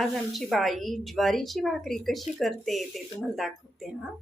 आज आमची बाई ज्वारीची भाकरी कशी करते ते तुम्हाला दाखवते हा?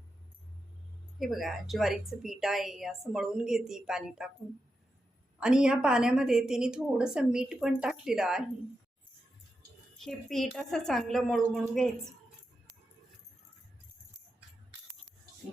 हे बघा ज्वारीचं पीठ आहे असं मळून घेते पाणी टाकून. आणि या पाण्यामध्ये तिने थोडंसं मीठ पण टाकलेलं आहे. हे पीठ असं चांगलं मळू मळू घ्यायचं.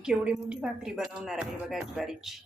केवढी मोठी भाकरी बनवणार आहे बघा ज्वारीची.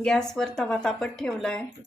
गॅसवर तवा तापत ठेवला आहे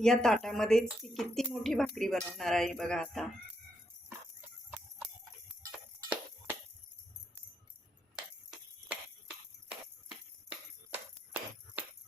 या ताटामध्येच ती किती मोठी भाकरी बनवणार आहे बघा आता.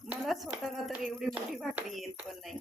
मला स्वतःला तर एवढी मोठी भाकरी येत पण नाही.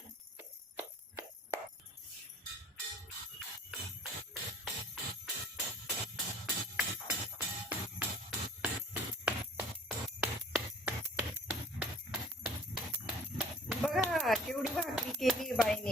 बघा केवढी भाकरी केली बाईने.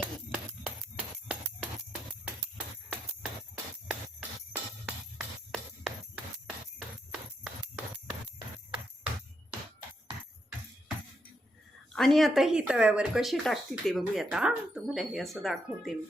आणि आता ही तव्यावर कशी टाकते ते बघूया आता तुम्हाला हे असं दाखवते मी.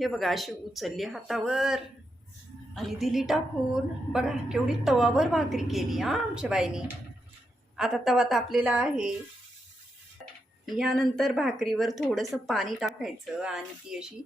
हे बघा अशी उचलली हातावर आणि दिली टाकून. बघा केवढी तवावर भाकरी केली हा आमच्या बाईनी. आता तवा तापलेला आहे. यानंतर भाकरीवर थोडंसं पाणी टाकायचं आणि ती अशी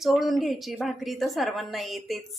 चोळून घ्यायची. भाकरी तर सर्वांना येतेच.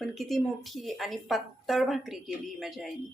पण किती मोठी आणि पातळ भाकरी केली माझ्या आईने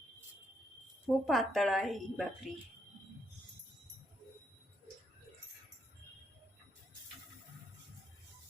खूप पातळ आहे ही भाकरी.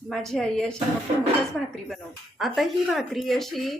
माझी आई अशी मोठी भाकरी बनवते आता ही भाकरी अशी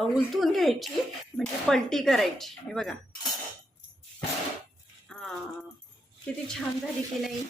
उलतून घ्यायची म्हणजे पलटी करायची. हे बघा. हां किती छान झाली की नाही?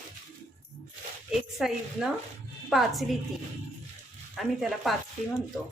एक साईडनं पाचली ती. आम्ही त्याला पाचली म्हणतो.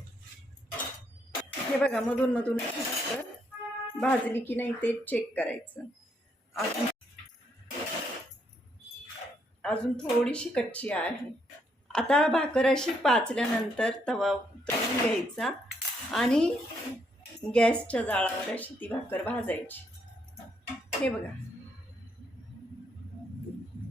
हे बघा मधून मधून भाजली की नाही ते चेक करायचं. अजून अजून थोडीशी कच्ची आहे. आता भाकर अशी पाचल्यानंतर तवा उतरवून घ्यायचा. आणि गॅसच्या जाळावर अशी ती भाकर भाजायची. हे बघा.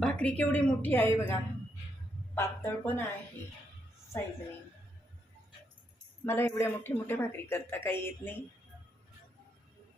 भाकरी केवढी मोठी आहे बघा. पातळ पण आहे. साईजने मला एवढ्या मोठ्या मोठ्या भाकरी करता काही येत नाही.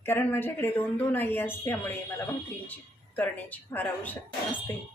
कारण माझ्याकडे दोन दोन आई असल्यामुळे मला भाकरींची करण्याची फार आवश्यकता नसते.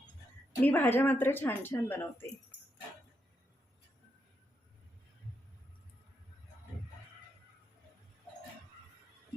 मी भाज्या मात्र छान छान बनवते.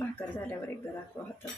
भाकर झाल्यावर एकदा दाखवा हातात.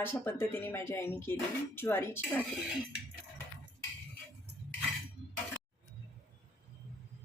अशा पद्धतीने माझ्या आईने केली ज्वारीची भाकरी.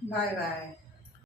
Bye bye.